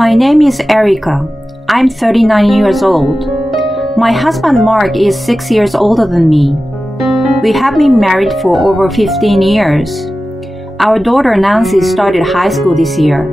My name is Erica. I'm 39 years old. My husband Mark is 6 years older than me. We have been married for over 15 years. Our daughter Nancy started high school this year.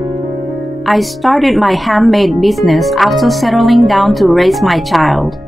I started my handmade business after settling down to raise my child.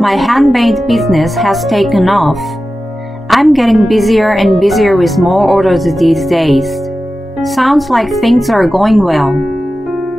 My handmade business has taken off. I'm getting busier and busier with more orders these days. Sounds like things are going well.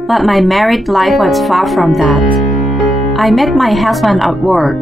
But my married life was far from that. I met my husband at work.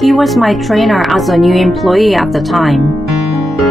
He was my trainer as a new employee at the time.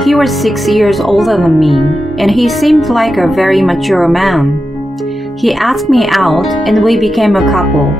He was six years older than me, and he seemed like a very mature man. He asked me out, and we became a couple.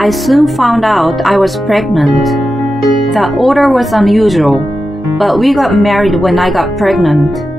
I soon found out I was pregnant. The order was unusual, but we got married when I got pregnant.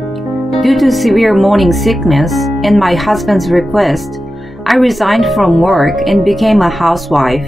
Due to severe morning sickness and my husband's request, I resigned from work and became a housewife.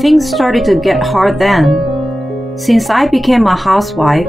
Things started to get hard then. Since I became a housewife,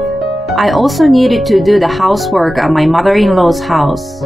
I also needed to do the housework at my mother-in-law's house.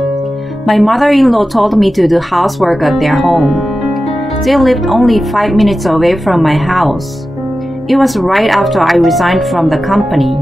My mother-in-law told me to do housework at their home. They lived only five minutes away from my house. It was right after I resigned from the company.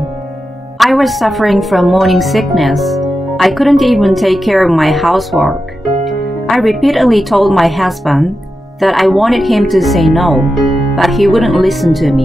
I was suffering from morning sickness. I couldn't even take care of my housework. I repeatedly told my husband that I wanted him to say no, but he wouldn't listen to me.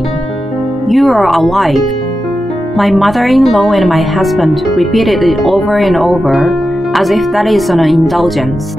You are a wife. My mother-in-law and my husband repeated it over and over as if that is an indulgence.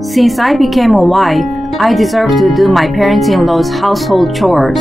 Since I became a wife, I deserve to do my parents-in-law's household chores.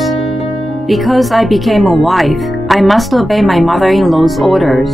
Because I became a wife, I must obey my mother-in-law's orders.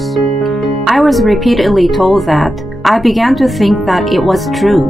I was repeatedly told that. I began to think that it was true.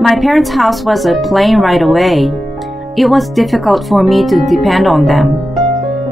My parents' house was a plane right away. It was difficult for me to depend on them.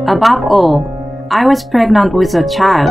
Above all, I was pregnant with a child.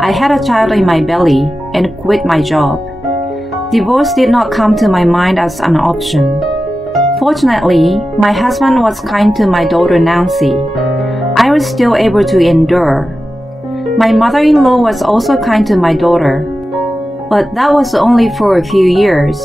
I had a child in my belly and quit my job. Divorce did not come to my mind as an option. Fortunately, my husband was kind to my daughter Nancy. I was still able to endure. My mother-in-law was also kind to my daughter. But that was only for a few years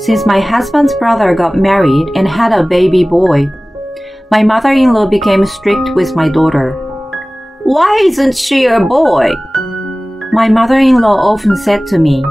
since my husband's brother got married and had a baby boy. My mother-in-law became strict with my daughter. Why isn't she a boy? My mother-in-law often said to me.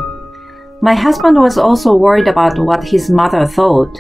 My husband was also worried about what his mother thought,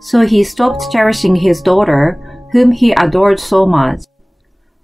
so he stopped cherishing his daughter, whom he adored so much.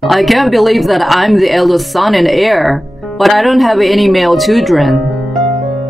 I can't believe that I'm the eldest son and heir, but I don't have any male children.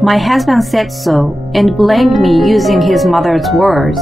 My husband said so and blamed me using his mother's words.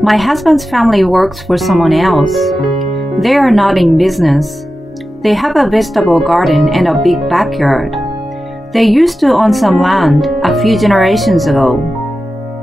My husband's family works for someone else. They are not in business. They have a vegetable garden and a big backyard. They used to own some land a few generations ago.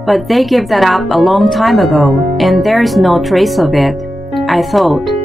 But they gave that up a long time ago and there is no trace of it. I thought,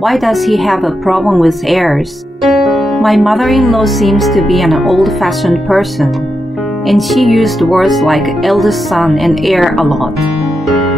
why does he have a problem with heirs? My mother-in-law seems to be an old-fashioned person and she used words like eldest son and heir a lot.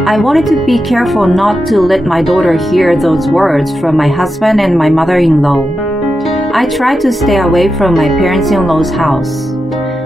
I wanted to be careful not to let my daughter hear those words from my husband and my mother-in-law. I tried to stay away from my parents-in-law's house.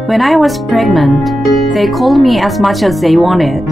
When I was pregnant, they called me as much as they wanted.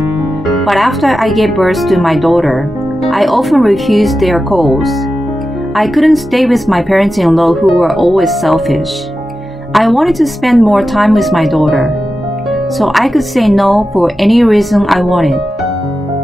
But after I gave birth to my daughter, I often refused their calls. I couldn't stay with my parents-in-law who were always selfish. I wanted to spend more time with my daughter, so I could say no for any reason I wanted.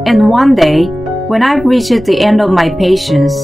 And one day, when I reached the end of my patience,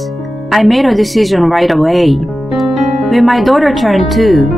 I made a decision right away. When my daughter turned two,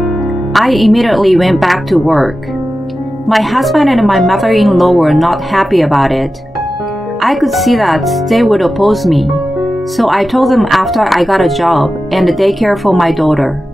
I immediately went back to work. My husband and my mother-in-law were not happy about it. I could see that they would oppose me, so I told them after I got a job and a daycare for my daughter.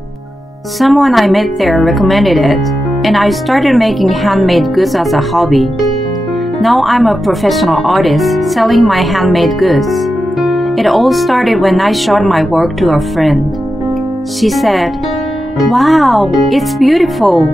Someone I met there recommended it, and I started making handmade goods as a hobby. Now I'm a professional artist selling my handmade goods. It all started when I showed my work to a friend. She said, Wow, it's beautiful.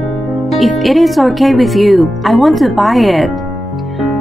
If it is okay with you, I want to buy it.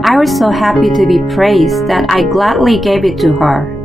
I was so happy to be praised that I gladly gave it to her.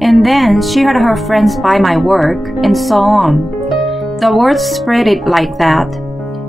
And then she had her friends buy my work, and so on. The word spread it like that,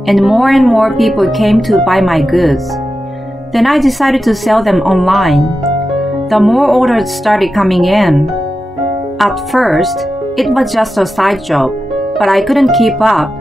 and more and more people came to buy my goods. Then I decided to sell them online. The more orders started coming in. At first, it was just a side job, but I couldn't keep up,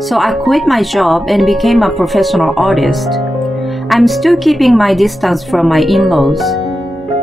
so I quit my job and became a professional artist. I'm still keeping my distance from my in-laws,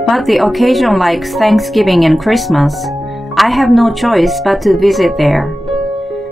but the occasion like Thanksgiving and Christmas, I have no choice but to visit there.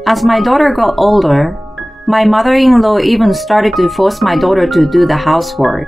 As my daughter got older, my mother-in-law even started to force my daughter to do the housework.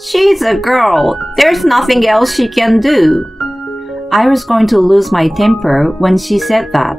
She's a girl. There's nothing else she can do. I was going to lose my temper when she said that.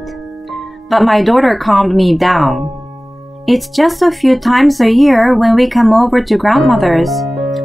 But my daughter calmed me down. It's just a few times a year when we come over to grandmother's.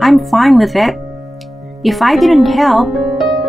I'm fine with it. If I didn't help,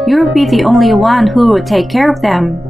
you'd be the only one who would take care of them.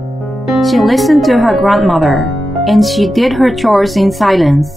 She listened to her grandmother, and she did her chores in silence.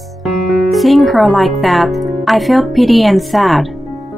Seeing her like that, I felt pity and sad.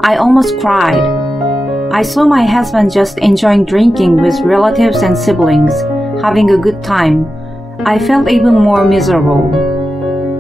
I almost cried. I saw my husband just enjoying drinking with relatives and siblings, having a good time. I felt even more miserable.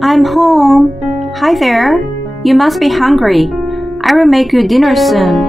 I'm home. Hi there. You must be hungry. I will make you dinner soon.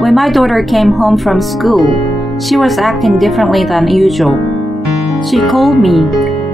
When my daughter came home from school, she was acting differently than usual. She called me,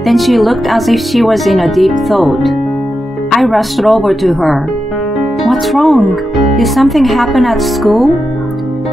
then she looked as if she was in a deep thought. I rushed over to her. What's wrong? Did something happen at school?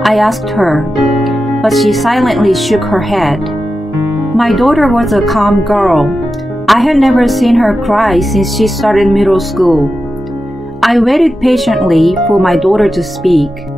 I asked her, but she silently shook her head. My daughter was a calm girl. I had never seen her cry since she started middle school. I waited patiently for my daughter to speak.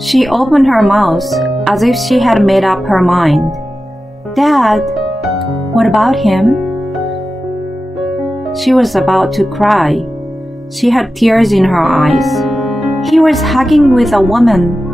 She opened her mouth as if she had made up her mind. Dad, what about him? She was about to cry. She had tears in her eyes. He was hugging with a woman.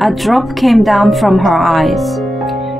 A drop came down from her eyes,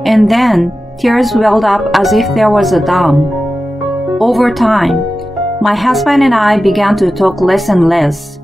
and then tears welled up as if there was a dam. Over time, my husband and I began to talk less and less,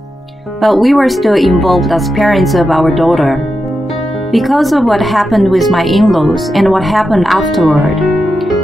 but we were still involved as parents of our daughter. Because of what happened with my in-laws and what happened afterward,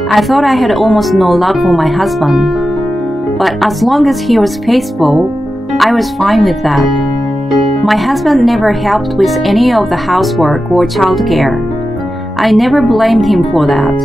I thought I had almost no love for my husband but as long as he was faithful, I was fine with that. My husband never helped with any of the housework or childcare. I never blamed him for that.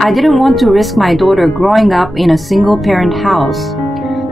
I didn't want to risk my daughter growing up in a single parent house,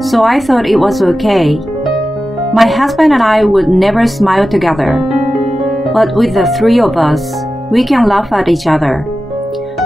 so I thought it was okay. My husband and I would never smile together, but with the three of us, we can laugh at each other.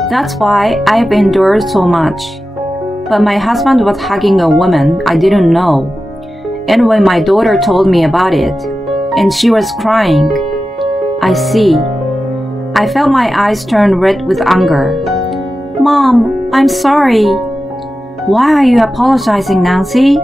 That's why I've endured so much but my husband was hugging a woman I didn't know. And when my daughter told me about it, and she was crying, I see. I felt my eyes turn red with anger. Mom, I'm sorry. Why are you apologizing, Nancy?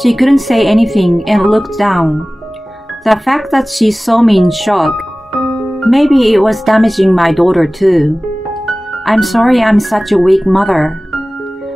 She couldn't say anything and looked down. The fact that she saw me in shock, maybe it was damaging my daughter too. I'm sorry I'm such a weak mother.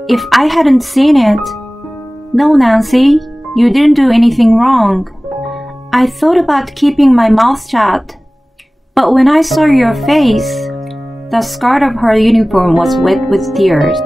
If I hadn't seen it. No, Nancy, you didn't do anything wrong. I thought about keeping my mouth shut. But when I saw your face, the skirt of her uniform was wet with tears.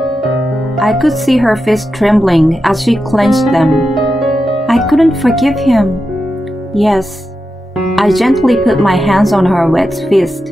I could see her face trembling as she clenched them. I couldn't forgive him. Yes. I gently put my hands on her wet fist.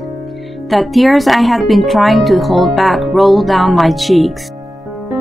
The tears I had been trying to hold back rolled down my cheeks.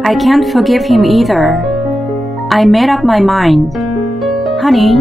I can't forgive him either. I made up my mind. Honey,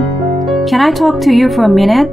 can I talk to you for a minute?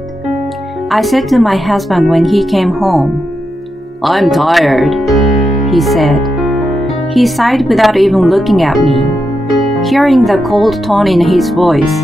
I said to my husband when he came home. I'm tired, he said. He sighed without even looking at me. Hearing the cold tone in his voice,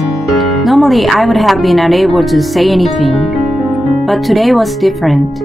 normally I would have been unable to say anything, but today was different.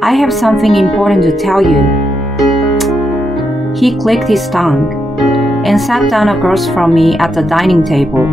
I have something important to tell you. He clicked his tongue and sat down across from me at the dining table.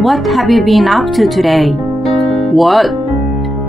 What have you been up to today? What?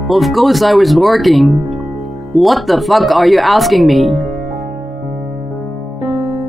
Of course I was working. What the fuck are you asking me?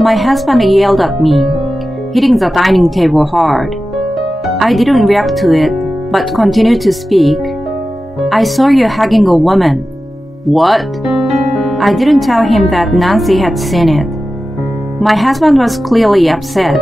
My husband yelled at me, hitting the dining table hard. I didn't react to it, but continued to speak. I saw you hugging a woman. What? I didn't tell him that Nancy had seen it. My husband was clearly upset.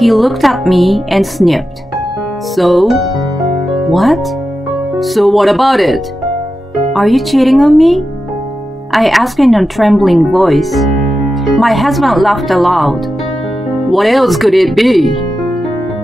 He looked at me and sniffed. So? What? So what about it? Are you cheating on me? I asked in a trembling voice. My husband laughed aloud. What else could it be?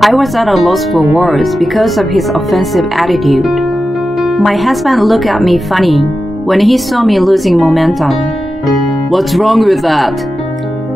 I was at a loss for words because of his offensive attitude. My husband looked at me funny when he saw me losing momentum. What's wrong with that?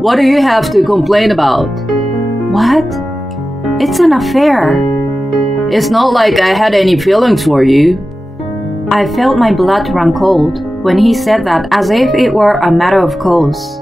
What do you have to complain about? What? It's an affair. It's not like I had any feelings for you. I felt my blood run cold when he said that as if it were a matter of course.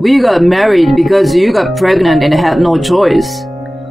We got married because you got pregnant and had no choice.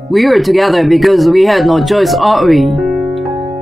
We were together because we had no choice, aren't we?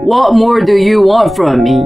What more do you want from me?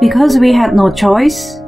Because we had no choice?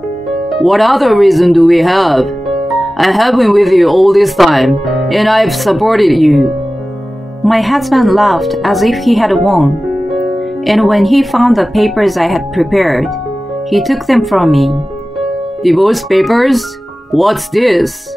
What other reason do we have? I have been with you all this time, and I've supported you. My husband laughed as if he had won. And when he found the papers I had prepared, he took them from me. Divorce papers? What's this?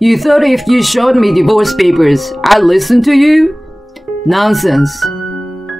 You thought if you showed me divorce papers, I'd listen to you? Nonsense.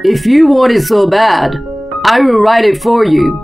If you want it so bad, I will write it for you.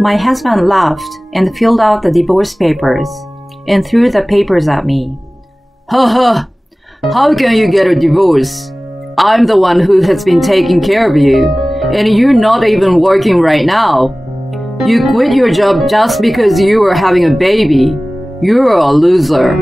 My husband laughed and filled out the divorce papers and threw the papers at me. Ha ha! How can you get a divorce? I'm the one who has been taking care of you, and you're not even working right now. You quit your job just because you were having a baby. You're a loser.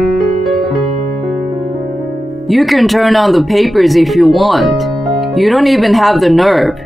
You can turn on the papers if you want. You don't even have the nerve.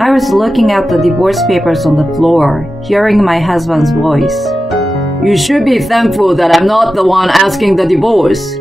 I was looking at the divorce papers on the floor, hearing my husband's voice. You should be thankful that I'm not the one asking the divorce.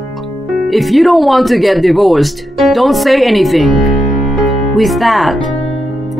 If you don't want to get divorced, don't say anything. With that,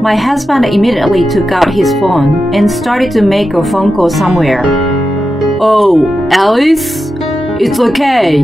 my husband immediately took out his phone and started to make a phone call somewhere. Oh, Alice? It's okay.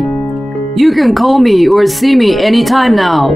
You can call me or see me anytime now.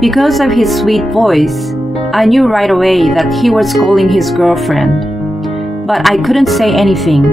Because of his sweet voice, I knew right away that he was calling his girlfriend. But I couldn't say anything.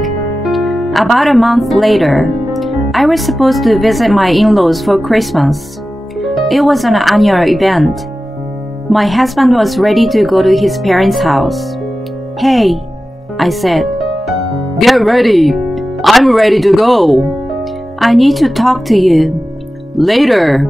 About a month later, I was supposed to visit my in laws for Christmas. It was an annual event. My husband was ready to go to his parents' house. Hey, I said, Get ready. I'm ready to go. I need to talk to you. Later.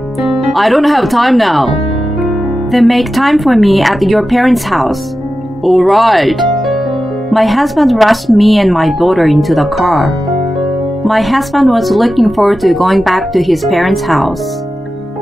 I don't have time now. Then make time for me at your parents' house. All right. My husband rushed me and my daughter into the car. My husband was looking forward to going back to his parents' house.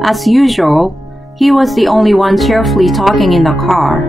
As usual, he was the only one cheerfully talking in the car.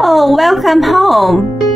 Oh, welcome home!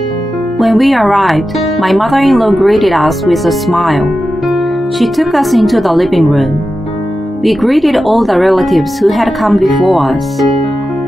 When we arrived, my mother in law greeted us with a smile. She took us into the living room. We greeted all the relatives who had come before us.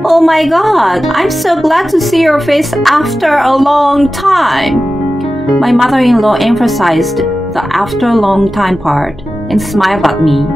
Oh my god, I'm so glad to see your face after a long time. My mother in law emphasized the after a long time part and smiled at me.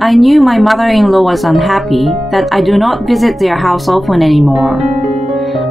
I knew my mother in law was unhappy that I do not visit their house often anymore.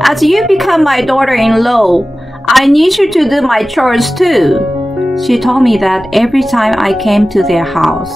As you become my daughter in law, I need you to do my chores too. She told me that every time I came to their house.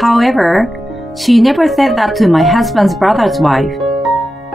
However, she never said that to my husband's brother's wife.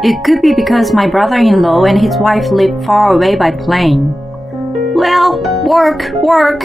It could be because my brother in law and his wife live far away by plane. Well, work, work.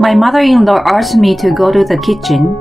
My mother in law asked me to go to the kitchen.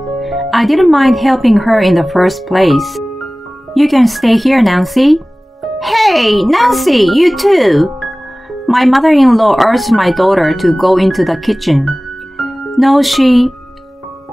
I didn't mind helping her in the first place. You can stay here, Nancy. Hey, Nancy, you too. My mother in law urged my daughter to go into the kitchen. No, she.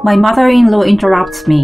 My mother in law interrupts me.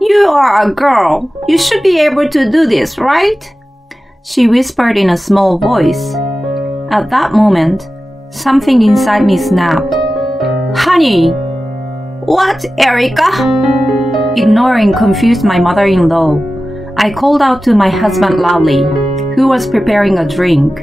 You are a girl. You should be able to do this, right? She whispered in a small voice. At that moment, something inside me snapped. Honey! What, Erica? Ignoring confused my mother in law, I called out to my husband loudly, who was preparing a drink.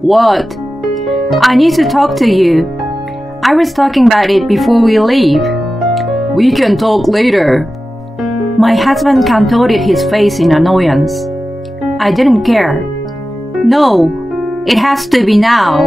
What? I need to talk to you. I was talking about it before we leave. We can talk later. My husband contorted his face in annoyance. I didn't care. No, it has to be now.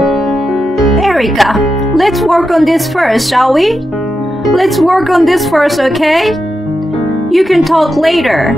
Erica, let's work on this first, shall we? Let's work on this first, okay? You can talk later.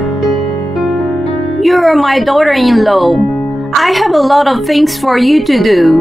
You're my daughter in law. I have a lot of things for you to do.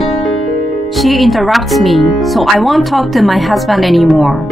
She interrupts me, so I won't talk to my husband anymore.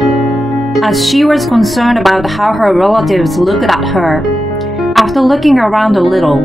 As she was concerned about how her relatives looked at her, after looking around a little,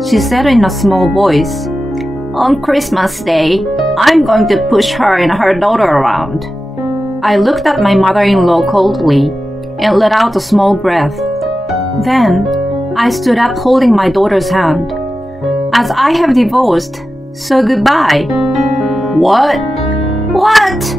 she said in a small voice, On Christmas Day, I'm going to push her and her daughter around. I looked at my mother in law coldly and let out a small breath. Then I stood up holding my daughter's hand. As I have divorced, so goodbye. What? What?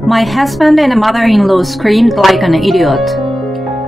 My husband and mother in law screamed like an idiot.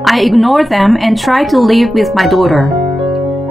I ignored them and tried to live with my daughter.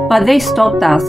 But they stopped us.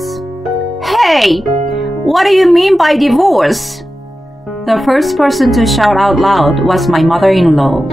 Hey! What do you mean by divorce? The first person to shout out loud was my mother in law.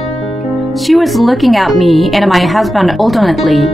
She was looking at me and my husband alternately.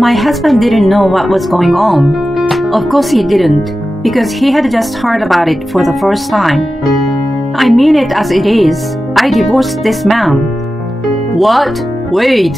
My husband didn't know what was going on. Of course, he didn't, because he had just heard about it for the first time. I mean it as it is. I divorced this man. What? Wait.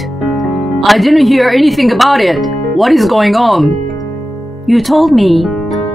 I didn't hear anything about it. What is going on? You told me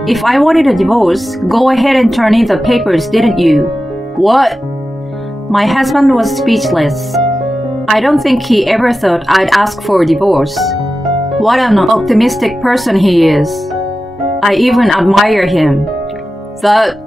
if I wanted a divorce, go ahead and turn in the papers, didn't you? What? My husband was speechless. I don't think he ever thought I'd ask for a divorce. What an optimistic person he is. I even admire him. That.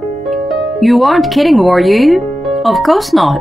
You weren't kidding, were you? Of course not.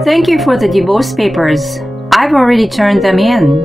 Thank you for the divorce papers. I've already turned them in.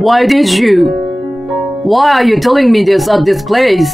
Why did you? Why are you telling me this at this place?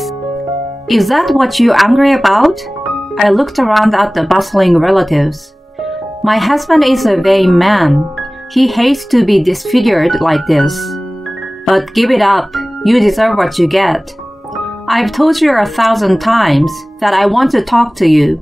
Is that what you're angry about? I looked around at the bustling relatives. My husband is a vain man. He hates to be disfigured like this. But give it up. You deserve what you get. I've told you a thousand times that I want to talk to you.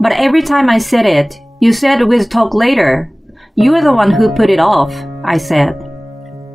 But every time I said it, you said we'd talk later. You're the one who put it off, I said.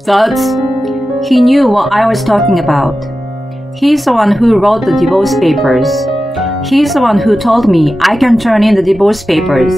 That's. He knew what I was talking about. He's the one who wrote the divorce papers. He's the one who told me I can turn in the divorce papers.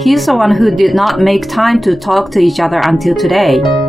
He's the one who did not make time to talk to each other until today.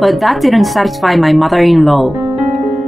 But that didn't satisfy my mother in law.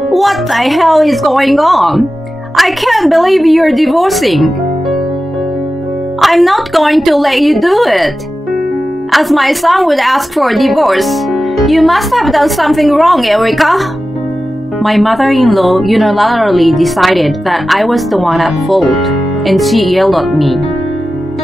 What the hell is going on? I can't believe you're divorcing. I'm not going to let you do it. As my son would ask for a divorce, you must have done something wrong, Erica. My mother in law unilaterally decided that I was the one at fault, and she yelled at me.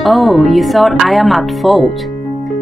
Oh, you thought I am at fault?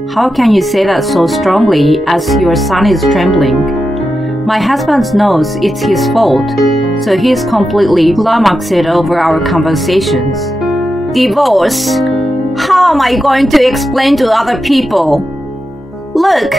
How can you say that so strongly as your son is trembling? My husband knows it's his fault, so he's completely flummoxed over our conversations. Divorce? How am I going to explain to other people? Look,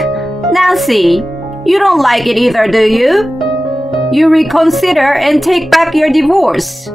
Nancy, you don't like it either, do you? You reconsider and take back your divorce.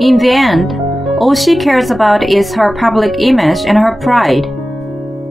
In the end, all she cares about is her public image and her pride.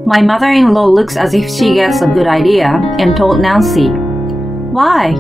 My mother in law looks as if she gets a good idea and told Nancy. Why?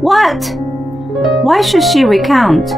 What? Why should she recount?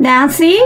Nancy?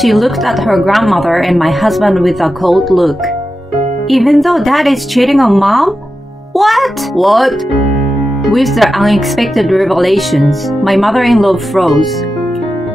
She looked at her grandmother and my husband with a cold look. Even though dad is cheating on mom? What? What? With the unexpected revelations, my mother in law froze.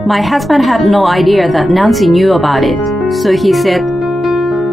My husband had no idea that Nancy knew about it, so he said,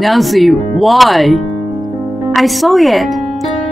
Nancy, why? I saw it.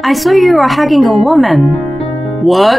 I saw you were hugging a woman. What?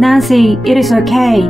Nancy, it is okay.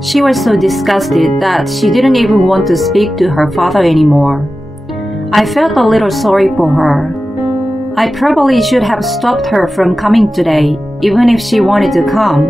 She was so disgusted that she didn't even want to speak to her father anymore. I felt a little sorry for her. I probably should have stopped her from coming today, even if she wanted to come.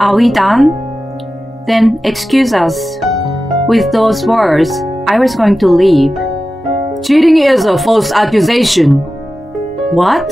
Are we done? Then excuse us. With those words, I was going to leave. Cheating is a false accusation. What?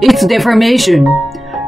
It's defamation.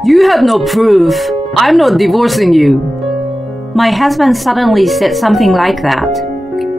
You have no proof. I'm not divorcing you. My husband suddenly said something like that.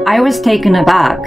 I was taken aback.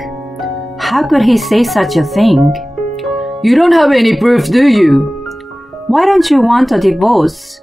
How could he say such a thing? You don't have any proof, do you? Why don't you want a divorce?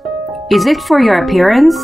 Is it for your appearance?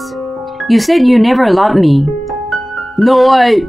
You said you never loved me. No, I.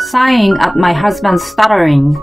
Sighing at my husband's stuttering,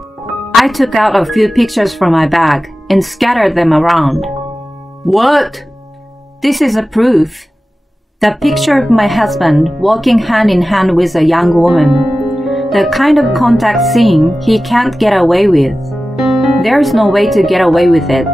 I took out a few pictures from my bag and scattered them around. What? This is a proof. The picture of my husband walking hand in hand with a young woman. The kind of contact scene he can't get away with. There's no way to get away with it.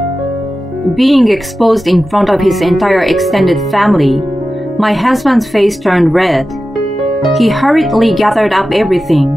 Being exposed in front of his entire extended family, my husband's face turned red. He hurriedly gathered up everything.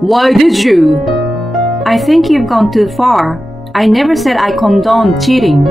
Why did you? I think you've gone too far. I never said I condone cheating.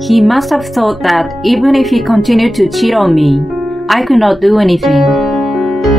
He must have thought that even if he continued to cheat on me, I could not do anything.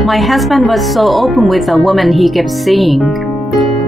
My husband was so open with a woman he kept seeing.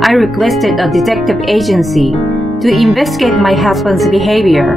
I requested a detective agency to investigate my husband's behavior.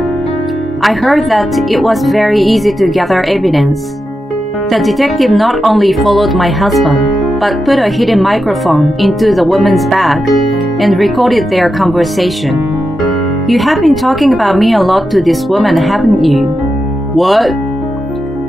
I heard that it was very easy to gather evidence. The detective not only followed my husband, but put a hidden microphone into the woman's bag and recorded their conversation. You have been talking about me a lot to this woman, haven't you? What?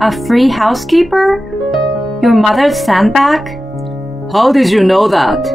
A free housekeeper? Your mother's sandbag? How did you know that?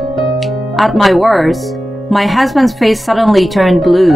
At my words, my husband's face suddenly turned blue.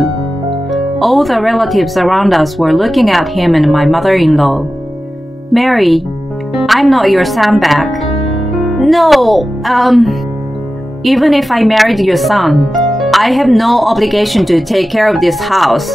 All the relatives around us were looking at him and my mother in law. Mary, I'm not your sandbag. No, um, even if I married your son, I have no obligation to take care of this house.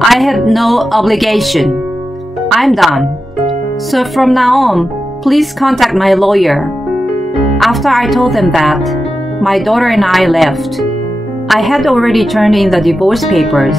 I have no obligation. I'm done. So from now on, please contact my lawyer. After I told them that, my daughter and I left. I had already turned in the divorce papers,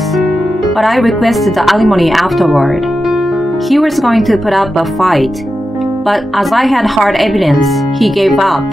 but I requested the alimony afterward. He was going to put up a fight, but as I had hard evidence, he gave up.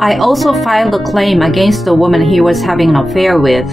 I also filed a claim against the woman he was having an affair with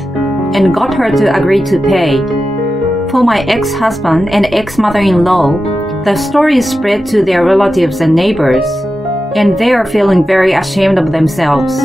and got her to agree to pay. For my ex husband and ex mother in law, the story spread to their relatives and neighbors, and they are feeling very ashamed of themselves.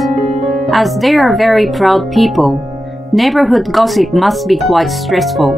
As they are very proud people, neighborhood gossip must be quite stressful.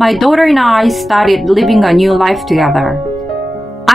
My daughter and I started living a new life together.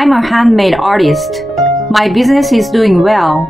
I'm a handmade artist. My business is doing well,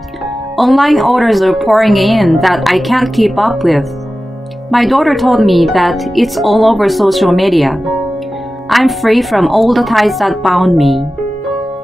Online orders are pouring in that I can't keep up with. My daughter told me that it's all over social media. I'm free from all the ties that bound me.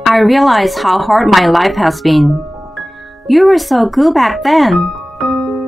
I realize how hard my life has been. You were so good back then.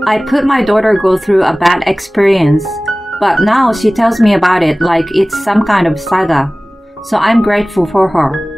I put my daughter go through a bad experience, but now she tells me about it like it's some kind of saga. So I'm grateful for her.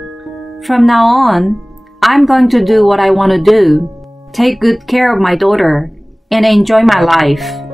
From now on, I'm going to do what I want to do take good care of my daughter, and enjoy my life.